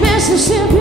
Mississippi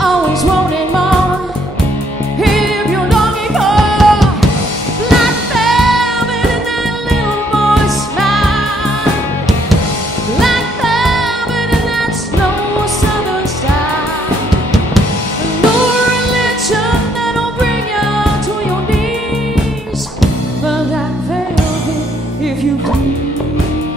Always wanted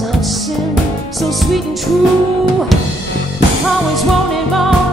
was so sweet and true. Always wanted more.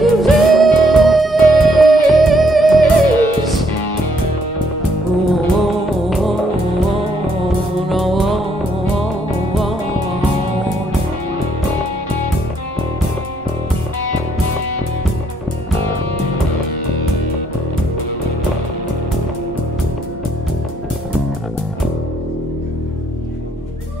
you